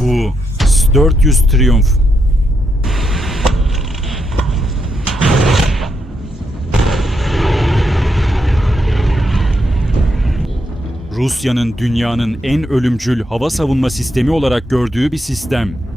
Bu S-400 Triumph. Rusya'nın dünyanın en ölümcül hava savunma sistemi olarak gördüğü bir sistem.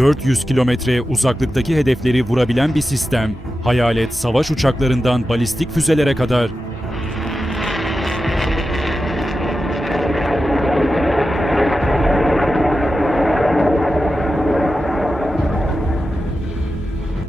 ...400 kilometre uzaklıktaki hedefleri vurabilen bir sistem, hayalet savaş uçaklarından balistik füzelere kadar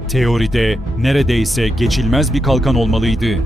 Teoride neredeyse geçilmez bir kalkan olmalıydı.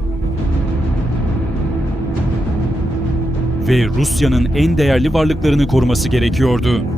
Ve Rusya'nın en değerli varlıklarını koruması gerekiyordu.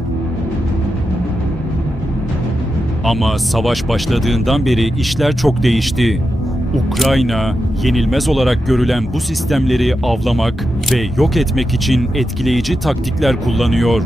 Ama savaş başladığından beri işler çok değişti. Ukrayna, yenilmez olarak görülen bu sistemleri avlamak ve yok etmek için etkileyici taktikler kullanıyor.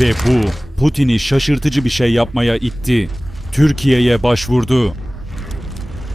Ve bu Putin'i şaşırtıcı bir şey yapmaya itti. Türkiye'ye başvurdu.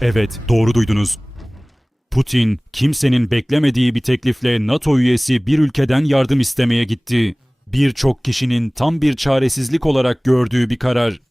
Evet, doğru duydunuz. Putin, kimsenin beklemediği bir teklifle NATO üyesi bir ülkeden yardım istemeye gitti. Birçok kişinin tam bir çaresizlik olarak gördüğü bir karar.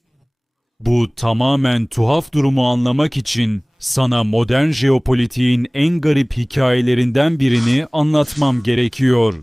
Bu tamamen tuhaf durumu anlamak için sana modern jeopolitiğin en garip hikayelerinden birini anlatmam gerekiyor.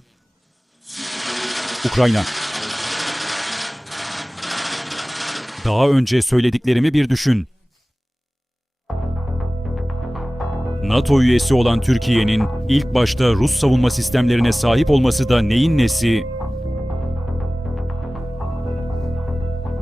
Ukrayna Daha önce söylediklerimi bir düşün. NATO üyesi olan Türkiye'nin ilk başta Rus savunma sistemlerine sahip olması da neyin nesi?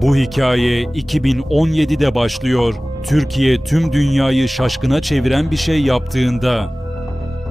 Bu hikaye 2017'de başlıyor. Türkiye tüm dünyayı şaşkına çeviren bir şey yaptığında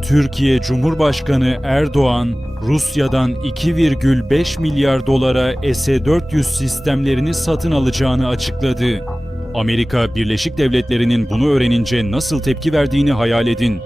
Türkiye Cumhurbaşkanı Erdoğan, Rusya'dan 2,5 milyar dolara S-400 sistemlerini satın alacağını açıkladı. Amerika Birleşik Devletleri'nin bunu öğrenince nasıl tepki verdiğini hayal edin.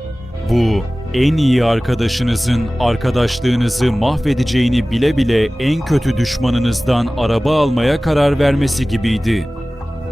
Bu, en iyi arkadaşınızın arkadaşlığınızı mahvedeceğini bile bile en kötü düşmanınızdan araba almaya karar vermesi gibiydi.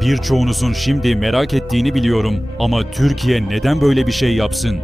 Birçoğunuzun şimdi merak ettiğini biliyorum ama Türkiye neden böyle bir şey yapsın?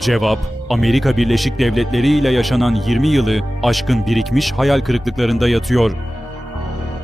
Cevap, Amerika Birleşik Devletleri ile yaşanan 20 yılı aşkın birikmiş hayal kırıklıklarında yatıyor.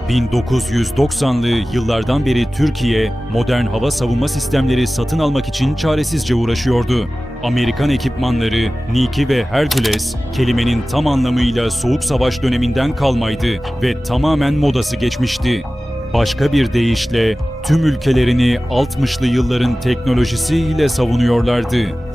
1990'lı yıllardan beri Türkiye, modern hava savunma sistemleri satın almak için çaresizce uğraşıyordu. Amerikan ekipmanları, Niki ve Hercules, kelimenin tam anlamıyla Soğuk Savaş döneminden kalmaydı ve tamamen modası geçmişti. Başka bir deyişle tüm ülkelerini 60'lı yılların teknolojisiyle savunuyorlardı.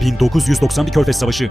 1991 Körfez Savaşı.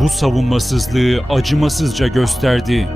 Bu savunmasızlığı acımasızca gösterdi.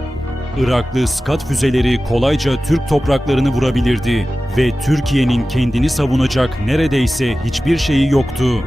Iraklı Skat füzeleri kolayca Türk topraklarını vurabilirdi ve Türkiye'nin kendini savunacak neredeyse hiçbir şeyi yoktu.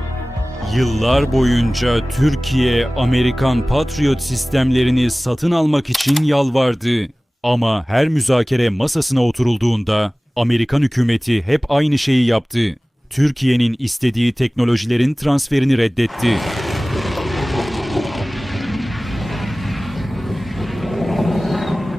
Yıllar boyunca Türkiye Amerikan Patriot sistemlerini satın almak için yalvardı. Ama her müzakere masasına oturulduğunda Amerikan hükümeti hep aynı şeyi yaptı. Türkiye'nin istediği teknolojilerin transferini reddetti.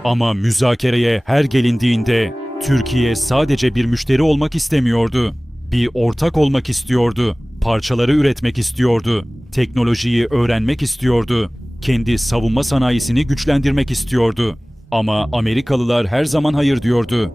Ama müzakereye her gelindiğinde Türkiye sadece bir müşteri olmak istemiyordu. Bir ortak olmak istiyordu. Parçaları üretmek istiyordu. Teknolojiyi öğrenmek istiyordu. Kendi savunma sanayisini güçlendirmek istiyordu. Ama Amerikalılar her zaman hayır diyordu.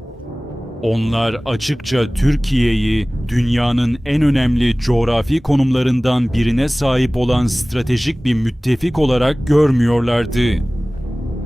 Onlar açıkça Türkiye'yi dünyanın en önemli coğrafi konumlarından birine sahip olan stratejik bir müttefik olarak görmüyorlardı.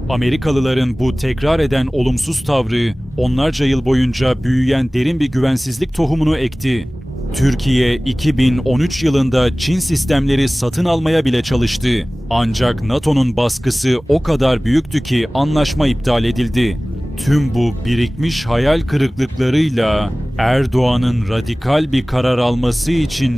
Amerikalıların bu tekrar eden olumsuz tavrı onlarca yıl boyunca büyüyen derin bir güvensizlik tohumunu ekti. Türkiye 2013 yılında Çin sistemleri satın almaya bile çalıştı. Ancak NATO'nun baskısı o kadar büyüktü ki anlaşma iptal edildi. Tüm bu birikmiş hayal kırıklıklarıyla Erdoğan'ın radikal bir karar alması için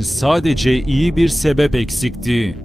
sadece iyi bir sebep eksikti.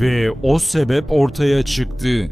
Ve o sebep ortaya çıktı.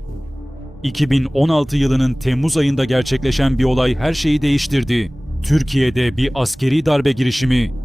2016 yılının Temmuz ayında gerçekleşen bir olay her şeyi değiştirdi. Türkiye'de bir askeri darbe girişimi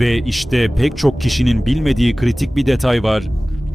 Ve işte pek çok kişinin bilmediği kritik bir detay var.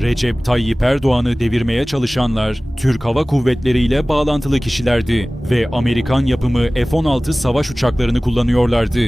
Recep Tayyip Erdoğan'ı devirmeye çalışanlar Türk Hava Kuvvetleri ile bağlantılı kişilerdi ve Amerikan yapımı F-16 savaş uçaklarını kullanıyorlardı.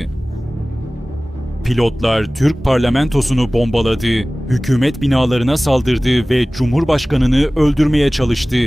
Pilotlar Türk parlamentosunu bombaladı hükümet binalarına saldırdı ve Cumhurbaşkanını öldürmeye çalıştı.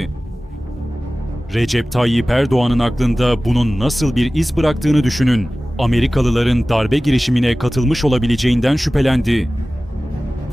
Recep Tayyip Erdoğan'ın aklında bunun nasıl bir iz bıraktığını düşünün. Amerikalıların darbe girişimine katılmış olabileceğinden şüphelendi.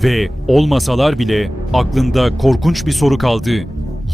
Ve olmasalar bile aklında korkunç bir soru kaldı.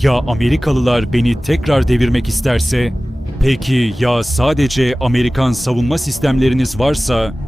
Ya Amerikalılar beni tekrar devirmek isterse? Peki ya sadece Amerikan savunma sistemleriniz varsa?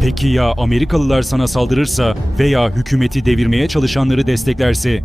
Peki ya Amerikalılar sana saldırırsa veya hükümeti devirmeye çalışanları desteklerse?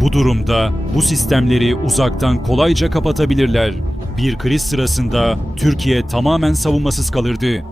Bu durumda bu sistemleri uzaktan kolayca kapatabilirler. Bir kriz sırasında Türkiye tamamen savunmasız kalırdı.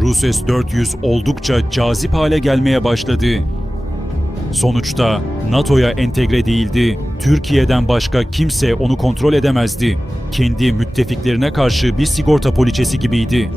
Rus S-400 oldukça cazip hale gelmeye başladı. Sonuçta NATO'ya entegre değildi. Türkiye'den başka kimse onu kontrol edemezdi. Kendi müttefiklerine karşı bir sigorta poliçesi gibiydi.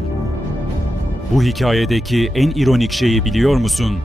Bu hikayedeki en ironik şeyi biliyor musun?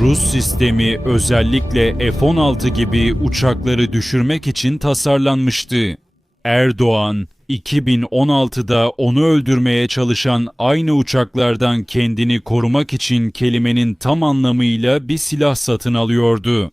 Rus sistemi özellikle F-16 gibi uçakları düşürmek için tasarlanmıştı. Erdoğan 2016'da onu öldürmeye çalışan aynı uçaklardan kendini korumak için kelimenin tam anlamıyla bir silah satın alıyordu.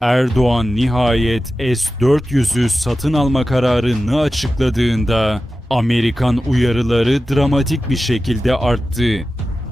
Erdoğan nihayet S-400'ü satın alma kararını açıkladığında Amerikan uyarıları dramatik bir şekilde arttı.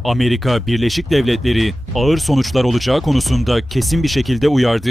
Amerika Birleşik Devletleri ağır sonuçlar olacağı konusunda kesin bir şekilde uyardı.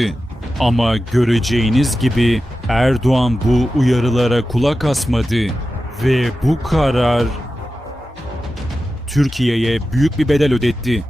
Ama göreceğiniz gibi Erdoğan bu uyarılara kulak asmadı ve bu karar Türkiye'ye büyük bir bedel ödetti.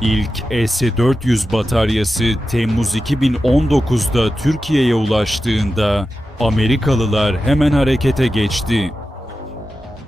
İlk S-400 bataryası Temmuz 2019'da Türkiye'ye ulaştığında Amerikalılar hemen harekete geçti.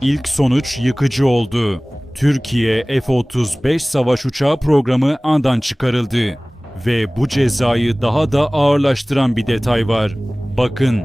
İlk sonuç yıkıcı oldu. Türkiye F-35 savaş uçağı programı andan çıkarıldı. Ve bu cezayı daha da ağırlaştıran bir detay var. Bakın,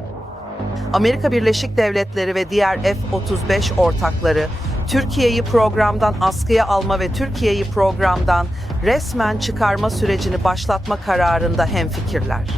Amerika Birleşik Devletleri ve diğer F-35 ortakları Türkiye'yi programdan askıya alma ve Türkiye'yi programdan resmen çıkarma sürecini başlatma kararında hemfikirler.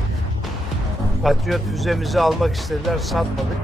Patriot füzemizi almak istediler, satmadık.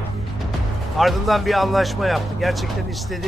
Ardından bir anlaşma yaptı. Gerçekten istedi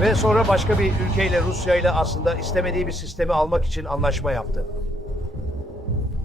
ve sonra başka bir ülkeyle, Rusya ile aslında istemediği bir sistemi almak için anlaşma yaptı.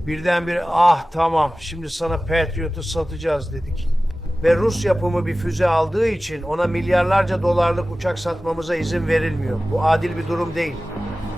Birdenbire ah tamam şimdi sana Patriot'u satacağız dedik. Ve Rus yapımı bir füze aldığı için ona milyarlarca dolarlık uçak satmamıza izin verilmiyor. Bu adil bir durum değil.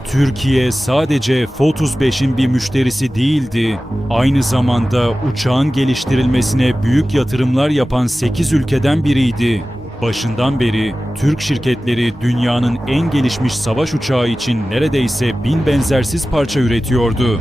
Türkiye sadece F-35'in bir müşterisi değildi, aynı zamanda uçağın geliştirilmesine büyük yatırımlar yapan 8 ülkeden biriydi. Başından beri Türk şirketleri dünyanın en gelişmiş savaş uçağı için neredeyse bin benzersiz parça üretiyordu.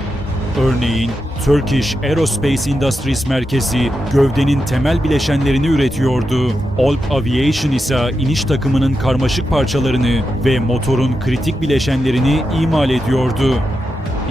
Örneğin Turkish Aerospace Industries merkezi gövdenin temel bileşenlerini üretiyordu. Olp Aviation ise iniş takımının karmaşık parçalarını ve motorun kritik bileşenlerini imal ediyordu.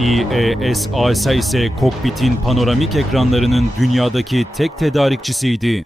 EASA ise kokpitin panoramik ekranlarının dünyadaki tek tedarikçisiydi.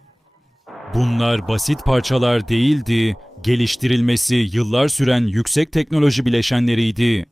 Bunlar basit parçalar değildi, geliştirilmesi yıllar süren yüksek teknoloji bileşenleriydi.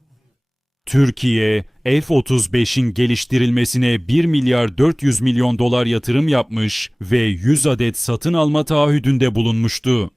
Türkiye, F-35'in geliştirilmesine 1 milyar 400 milyon dolar yatırım yapmış ve 100 adet satın alma taahhüdünde bulunmuştu.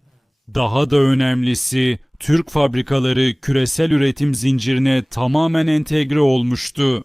Daha da önemlisi, Türk fabrikaları küresel üretim zincirine tamamen entegre olmuştu.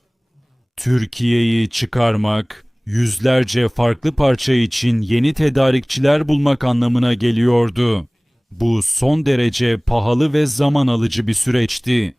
Türkiye'yi çıkarmak, yüzlerce farklı parça için yeni tedarikçiler bulmak anlamına geliyordu. Bu son derece pahalı ve zaman alıcı bir süreçti.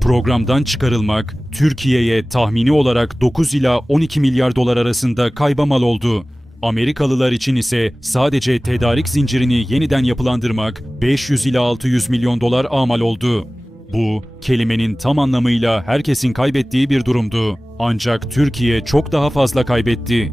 Programdan çıkarılmak Türkiye'ye tahmini olarak 9 ila 12 milyar dolar arasında kayba mal oldu. Amerikalılar için ise sadece tedarik zincirini yeniden yapılandırmak 500 ila 600 milyon dolar amal oldu. Bu, kelimenin tam anlamıyla herkesin kaybettiği bir durumdu. Ancak Türkiye çok daha fazla kaybetti.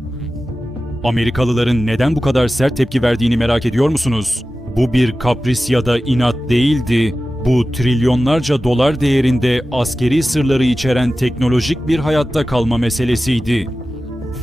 Amerikalıların neden bu kadar sert tepki verdiğini merak ediyor musunuz? Bu bir kapris ya da inat değildi. Bu trilyonlarca dolar değerinde askeri sırları içeren teknolojik bir hayatta kalma meselesiydi.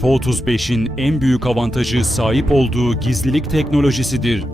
F-35'in en büyük avantajı sahip olduğu gizlilik teknolojisidir.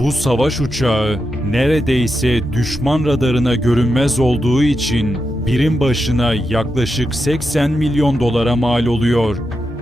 Bu savaş uçağı neredeyse düşman radarına görünmez olduğu için birim başına yaklaşık 80 milyon dolara mal oluyor.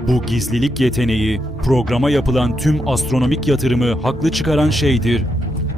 Bu gizlilik yeteneği programa yapılan tüm astronomik yatırımı haklı çıkaran şeydir.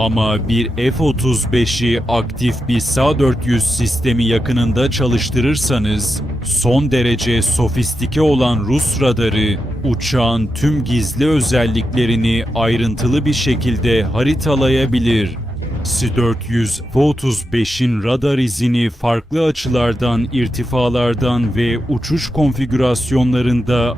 Ama bir F-35'i aktif bir SA-400 sistemi yakınında çalıştırırsanız, son derece sofistike olan Rus radarı, uçağın tüm gizli özelliklerini ayrıntılı bir şekilde haritalayabilir. S-400, F-35'in radar izini farklı açılardan, irtifalardan ve uçuş konfigürasyonlarında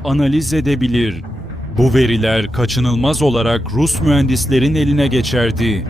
analiz edebilir. Bu veriler kaçınılmaz olarak Rus mühendislerin eline geçerdi.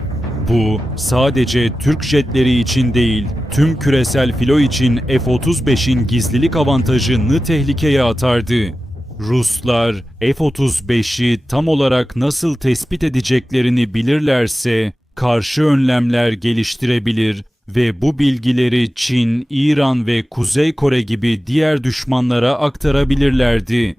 Bu sadece Türk jetleri için değil, tüm küresel filo için F-35'in gizlilik avantajını tehlikeye atardı. Ruslar F-35'i tam olarak nasıl tespit edeceklerini bilirlerse karşı önlemler geliştirebilir ve bu bilgileri Çin, İran ve Kuzey Kore gibi diğer düşmanlara aktarabilirlerdi.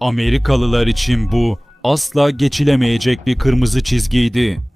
Amerikalılar için bu asla geçilemeyecek bir kırmızı çizgiydi.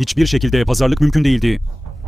Hiçbir şekilde pazarlık mümkün değildi.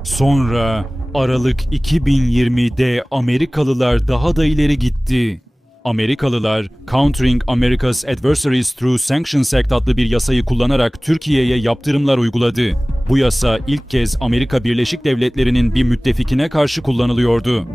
Sonra Aralık 2020'de Amerikalılar daha da ileri gitti. Amerikalılar Countering America's Adversaries Through Sanctions Act adlı bir yasayı kullanarak Türkiye'ye yaptırımlar uyguladı. Bu yasa ilk kez Amerika Birleşik Devletleri'nin bir müttefikine karşı kullanılıyordu.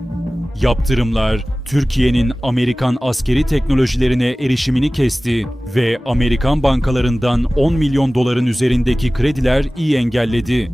Yaptırımlar Türkiye'nin Amerikan askeri teknolojilerine erişimini kesti ve Amerikan bankalarından 10 milyon doların üzerindeki krediler iyi engelledi.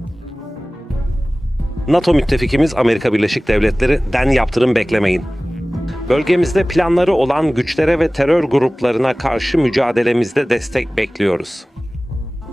NATO müttefikimiz Amerika Birleşik Devletleri'den yaptırım beklemeyin. Bölgemizde planları olan güçlere ve terör gruplarına karşı mücadelemizde destek bekliyoruz.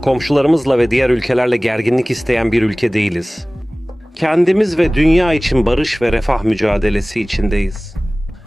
Komşularımızla ve diğer ülkelerle gerginlik isteyen bir ülke değiliz. Kendimiz ve dünya için barış ve refah mücadelesi içindeyiz.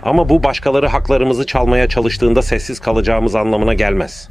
Ama bu başkaları haklarımızı çalmaya çalıştığında sessiz kalacağımız anlamına gelmez.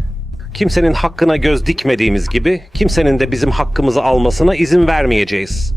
Kimsenin hakkına göz dikmediğimiz gibi kimsenin de bizim hakkımızı almasına izin vermeyeceğiz.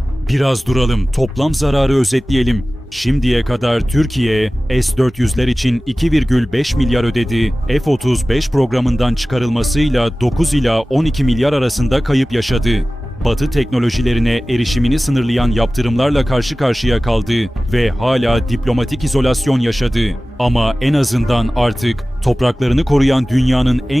Biraz duralım, toplam zararı özetleyelim. Şimdiye kadar Türkiye S-400'ler için 2,5 milyar ödedi. F-35 programından çıkarılmasıyla 9 ila 12 milyar arasında kayıp yaşadı. Batı teknolojilerine erişimini sınırlayan yaptırımlarla karşı karşıya kaldı ve hala diplomatik izolasyon yaşadı. Ama en azından artık topraklarını koruyan dünyanın en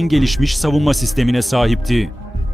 gelişmiş savunma sistemine sahipti.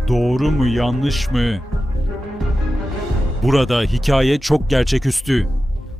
Doğru mu yanlış mı? Burada hikaye çok gerçeküstü.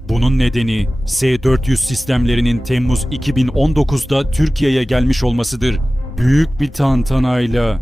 Bunun nedeni S-400 sistemlerinin Temmuz 2019'da Türkiye'ye gelmiş olmasıdır. Büyük bir tantanayla.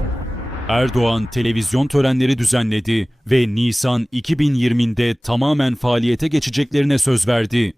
Erdoğan televizyon törenleri düzenledi ve Nisan 2020'de tamamen faaliyete geçeceklerine söz verdi.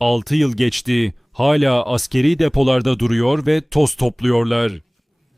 6 yıl geçti, hala askeri depolarda duruyor ve toz topluyorlar.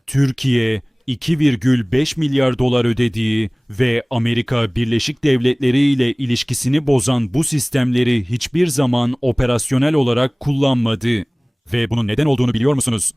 Türkiye 2,5 milyar dolar ödediği ve Amerika Birleşik Devletleri ile ilişkisini bozan bu sistemleri hiçbir zaman operasyonel olarak kullanmadı. Ve bunun neden olduğunu biliyor musunuz?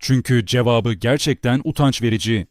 Çünkü cevabı gerçekten utanç verici.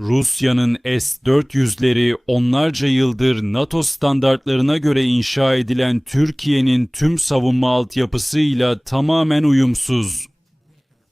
Rusya'nın S-400'leri onlarca yıldır NATO standartlarına göre inşa edilen Türkiye'nin tüm savunma altyapısıyla tamamen uyumsuz.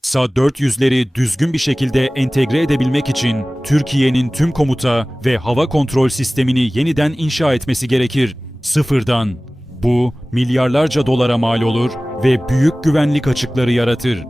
SA-400'leri düzgün bir şekilde entegre edebilmek için Türkiye'nin tüm komuta ve hava kontrol sistemini yeniden inşa etmesi gerekir. Sıfırdan. Bu milyarlarca dolara mal olur ve büyük güvenlik açıkları yaratır.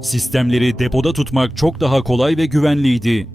Sistemleri depoda tutmak çok daha kolay ve güvenliydi.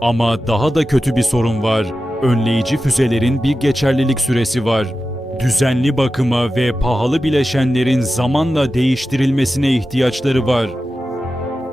Ama daha da kötü bir sorun var. Önleyici füzelerin bir geçerlilik süresi var. Düzenli bakıma ve pahalı bileşenlerin zamanla değiştirilmesine ihtiyaçları var.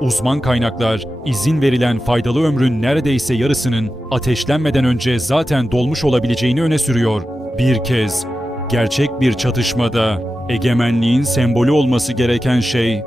Uzman kaynaklar, izin verilen faydalı ömrün neredeyse yarısının ateşlenmeden önce zaten dolmuş olabileceğini öne sürüyor. Bir kez, gerçek bir çatışmada egemenliğin sembolü olması gereken şey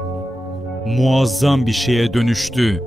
muazzam bir şeye dönüştü.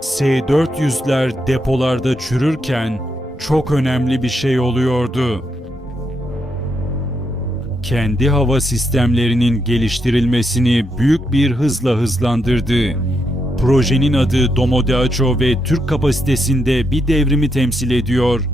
S-400'ler depolarda çürürken çok önemli bir şey oluyordu. Kendi hava sistemlerinin geliştirilmesini büyük bir hızla hızlandırdı. Projenin adı Domodeaco ve Türk kapasitesinde bir devrimi temsil ediyor.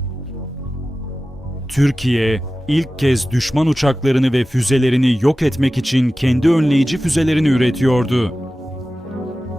Türkiye ilk kez düşman uçaklarını ve füzelerini yok etmek için kendi önleyici füzelerini üretiyordu.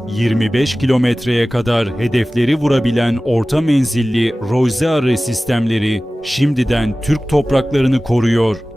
25 kilometreye kadar hedefleri vurabilen orta menzilli Roseare sistemleri şimdiden Türk topraklarını koruyor.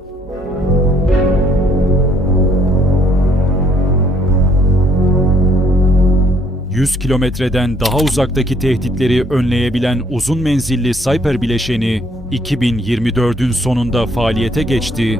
...100 kilometreden daha uzaktaki tehditleri önleyebilen uzun menzilli Sayper bileşeni 2024'ün sonunda faaliyete geçti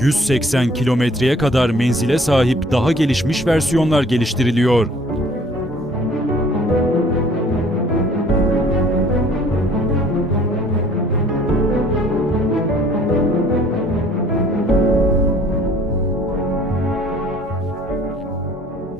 180 kilometreye kadar menzile sahip daha gelişmiş versiyonlar geliştiriliyor.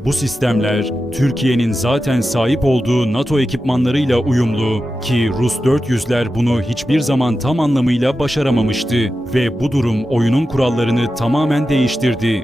Bu sistemler Türkiye'nin zaten sahip olduğu NATO ekipmanlarıyla uyumlu ki Rus 400'ler bunu hiçbir zaman tam anlamıyla başaramamıştı ve bu durum oyunun kurallarını tamamen değiştirdi.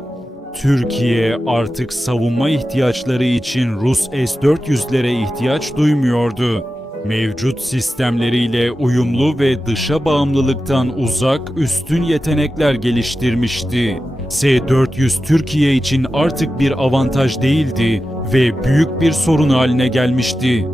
Türkiye artık savunma ihtiyaçları için Rus S-400'lere ihtiyaç duymuyordu. Mevcut sistemleriyle uyumlu ve dışa bağımlılıktan uzak üstün yetenekler geliştirmişti. S-400 Türkiye için artık bir avantaj değildi ve büyük bir sorun haline gelmişti.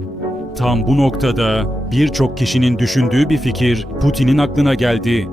Tam bu noktada birçok kişinin düşündüğü bir fikir Putin'in aklına geldi.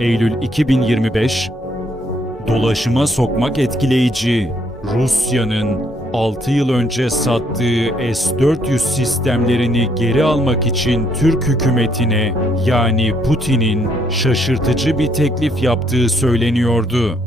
Eylül 2025 Dolaşıma sokmak etkileyici. Rusya'nın 6 yıl önce sattığı S-400 sistemlerini geri almak için Türk hükümetine yani Putin'in şaşırtıcı bir teklif yaptığı söyleniyordu.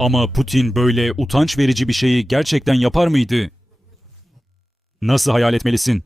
Ama Putin böyle utanç verici bir şeyi gerçekten yapar mıydı? Nasıl hayal etmelisin?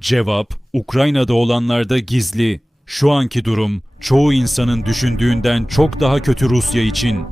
Cevap, Ukrayna'da olanlarda gizli. Şu anki durum, çoğu insanın düşündüğünden çok daha kötü Rusya için.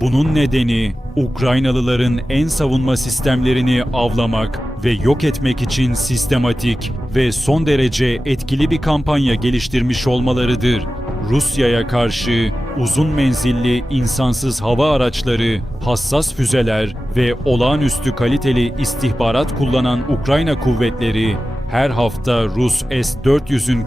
Bunun nedeni Ukraynalıların en savunma sistemlerini avlamak ve yok etmek için sistematik ve son derece etkili bir kampanya geliştirmiş olmalarıdır. Rusya'ya karşı uzun menzilli insansız hava araçları, hassas füzeler ve olağanüstü kaliteli istihbarat kullanan Ukrayna kuvvetleri her hafta Rus S-400'ün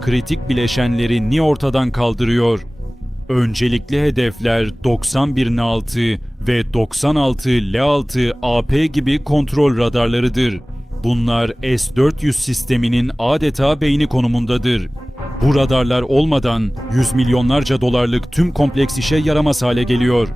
kritik bileşenlerini ortadan kaldırıyor. Öncelikli hedefler 91 N6 ve 96 L6 AP gibi kontrol radarlarıdır. Bunlar S-400 sisteminin adeta beyni konumundadır. Bu radarlar olmadan yüz milyonlarca dolarlık tüm kompleks işe yaramaz hale geliyor.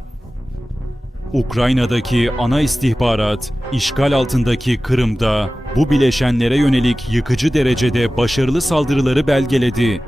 Ukrayna'daki ana istihbarat, işgal altındaki Kırım'da bu bileşenlere yönelik yıkıcı derecede başarılı saldırıları belgeledi.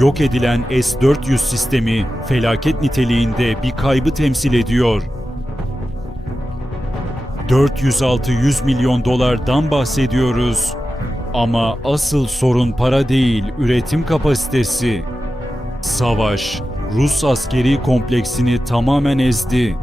Yok edilen S-400 sistemi felaket niteliğinde bir kaybı temsil ediyor. 406-100 milyon dolardan bahsediyoruz. Ama asıl sorun para değil, üretim kapasitesi. Savaş, Rus askeri kompleksini tamamen ezdi.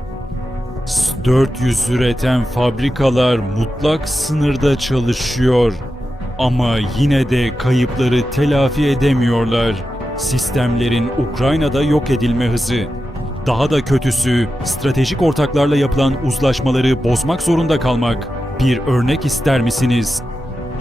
S-400 üreten fabrikalar mutlak sınırda çalışıyor. Ama yine de kayıpları telafi edemiyorlar. Sistemlerin Ukrayna'da yok edilme hızı. Daha da kötüsü, stratejik ortaklarla yapılan uzlaşmaları bozmak zorunda kalmak. Bir örnek ister misiniz?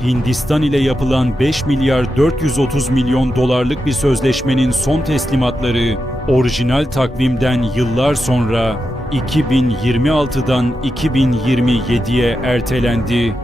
Hindistan ile yapılan 5 milyar 430 milyon dolarlık bir sözleşmenin son teslimatları orijinal takvimden yıllar sonra 2026'dan 2027'ye ertelendi.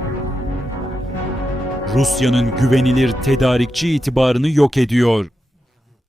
Rusya'nın güvenilir tedarikçi itibarını yok ediyor.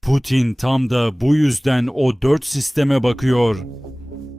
Putin tam da bu yüzden o dört sisteme bakıyor.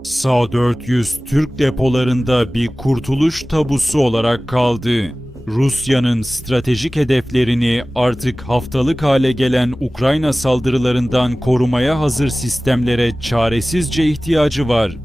SA-400 Türk depolarında bir kurtuluş tabusu olarak kaldı. Rusya'nın stratejik hedeflerini artık haftalık hale gelen Ukrayna saldırılarından korumaya hazır sistemlere çaresizce ihtiyacı var.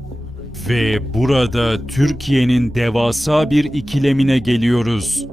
Ve burada Türkiye'nin devasa bir ikilemine geliyoruz.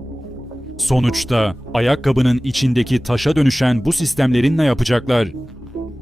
Sonuçta ayakkabının içindeki taşa dönüşen bu sistemlerin ne yapacaklar?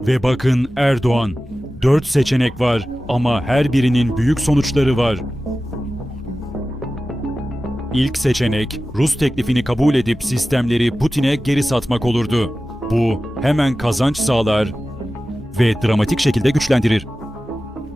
Ve bakın Erdoğan, dört seçenek var ama her birinin büyük sonuçları var. İlk seçenek Rus teklifini kabul edip sistemleri Putin'e geri satmak olurdu. Bu hemen kazanç sağlar ve dramatik şekilde güçlendirir.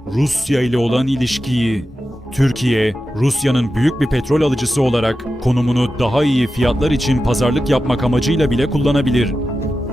Rusya ile olan ilişkiyi. Türkiye, Rusya'nın büyük bir petrol alıcısı olarak konumunu daha iyi fiyatlar için pazarlık yapmak amacıyla bile kullanabilir.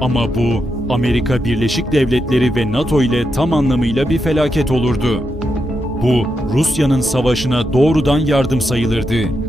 Ama bu Amerika Birleşik Devletleri ve NATO ile tam anlamıyla bir felaket olurdu. Bu Rusya'nın savaşına doğrudan yardım sayılırdı.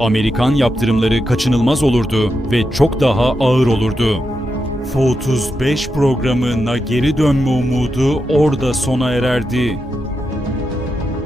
Amerikan yaptırımları kaçınılmaz olurdu ve çok daha ağır olurdu. F-35 programına geri dönme umudu orada sona ererdi.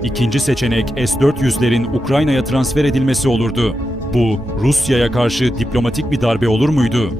İkinci seçenek S-400'lerin Ukrayna'ya transfer edilmesi olurdu. Bu Rusya'ya karşı diplomatik bir darbe olur muydu?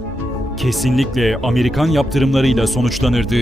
Kesinlikle Amerikan yaptırımlarıyla sonuçlanırdı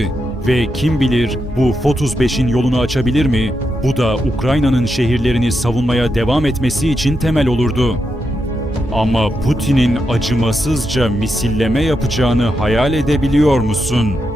ve kim bilir bu F-35'in yolunu açabilir mi? Bu da Ukrayna'nın şehirlerini savunmaya devam etmesi için temel olurdu. Ama Putin'in acımasızca misilleme yapacağını hayal edebiliyor musun?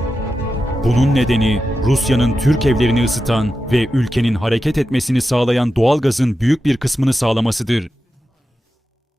Bunun nedeni Rusya'nın Türk evlerini ısıtan ve ülkenin hareket etmesini sağlayan doğalgazın büyük bir kısmını sağlamasıdır.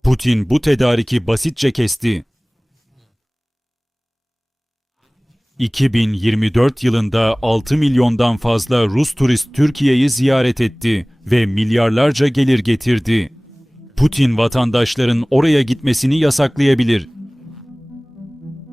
Putin bu tedariki basitçe kesti. 2024 yılında 6 milyondan fazla Rus turist Türkiye'yi ziyaret etti ve milyarlarca gelir getirdi. Putin vatandaşların oraya gitmesini yasaklayabilir.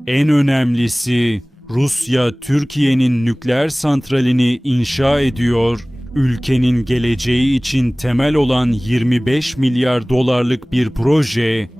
En önemlisi Rusya Türkiye'nin nükleer santralini inşa ediyor. Ülkenin geleceği için temel olan 25 milyar dolarlık bir proje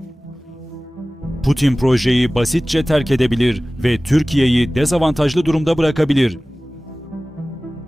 Putin projeyi basitçe terk edebilir ve Türkiye'yi dezavantajlı durumda bırakabilir.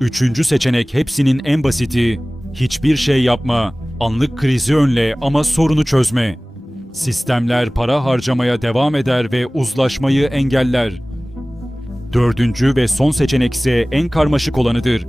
Üçüncü seçenek hepsinin en basiti. Hiçbir şey yapma, anlık krizi önle ama sorunu çözme. Sistemler para harcamaya devam eder ve uzlaşmayı engeller. Dördüncü ve son seçenek ise en karmaşık olanıdır.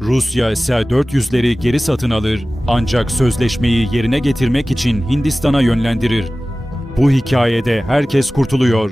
Rusya S-400'leri geri satın alır ancak sözleşmeyi yerine getirmek için Hindistan'a yönlendirir. Bu hikayede herkes kurtuluyor.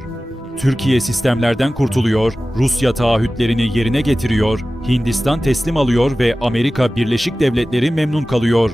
Türkiye sistemlerden kurtuluyor, Rusya taahhütlerini yerine getiriyor, Hindistan teslim alıyor ve Amerika Birleşik Devletleri memnun kalıyor.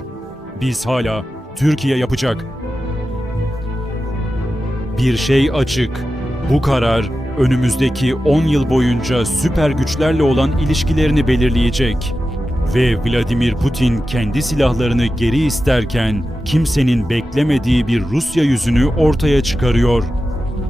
Biz hala Türkiye yapacak. Bir şey açık. Bu karar önümüzdeki 10 yıl boyunca süper güçlerle olan ilişkilerini belirleyecek. Ve Vladimir Putin kendi silahlarını geri isterken kimsenin beklemediği bir Rusya yüzünü ortaya çıkarıyor.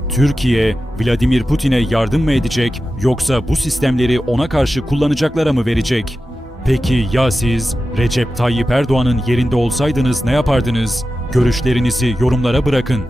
Türkiye, Vladimir Putin'e yardım mı edecek yoksa bu sistemleri ona karşı kullanacaklara mı verecek? Peki ya siz Recep Tayyip Erdoğan'ın yerinde olsaydınız ne yapardınız? Görüşlerinizi yorumlara bırakın.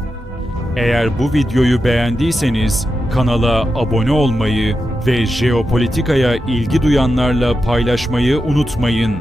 Eğer bu videoyu beğendiyseniz kanala abone olmayı ve jeopolitikaya ilgi duyanlarla paylaşmayı unutmayın.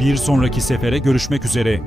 Bir sonraki sefere görüşmek üzere.